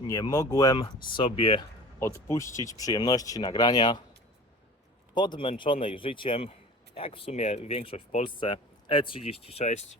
nie mogłem sobie odpuścić przyjemności nagrania podmęczonej życiem, jak w sumie większość w Polsce, E36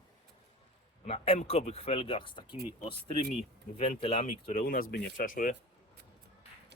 na M-kowych felgach z takimi ostrymi wentylami, które u nas by nie przeszły,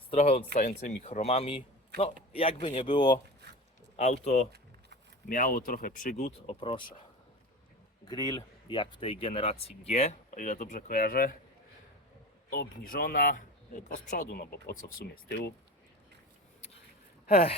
z trochę odstającymi chromami. No, jakby nie było, auto miało trochę przygód. O proszę, grill jak w tej generacji G, o ile dobrze kojarzę, obniżona, no to z przodu, no bo po co w sumie z tyłu. Ech,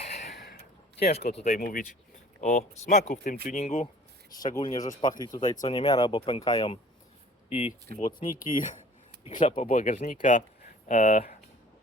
ciężko tutaj mówić o smaku w tym tuningu, szczególnie, że szpachli tutaj co nie miara, bo pękają i błotniki, i klapa bagażnika, e,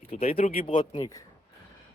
i tutaj drugi błotnik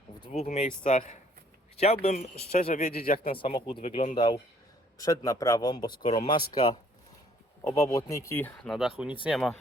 w dwóch miejscach. Chciałbym szczerze wiedzieć, jak ten samochód wyglądał przed naprawą, bo skoro maska, oba błotniki, na dachu nic nie ma.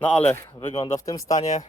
No ale wygląda w tym stanie.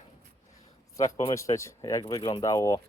Strach pomyśleć, jak wyglądało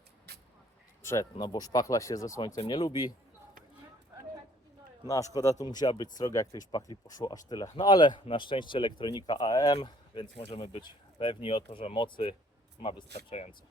przed, no bo szpachla się ze słońcem nie lubi. No a szkoda tu musiała być sroga, jak tej szpachli poszło aż tyle. No ale na szczęście elektronika AM, więc możemy być pewni o to, że mocy ma wystarczająco.